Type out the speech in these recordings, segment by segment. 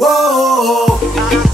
Whoa.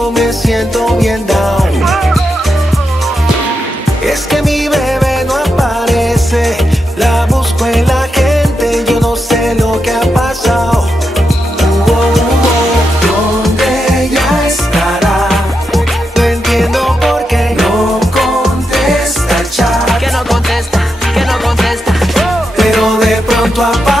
papá.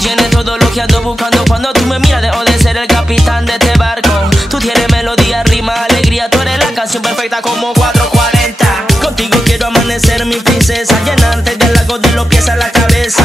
tienes todo lo que ando buscando cuando tú me miras. Dejo de ser el capitán de este barco. Tú tienes melodía, rima, alegría. Tú eres la canción perfecta como 440. Contigo quiero amanecer, mi princesa. Llenarte de lago de los pies a la cabeza.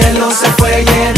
celos se fue lleno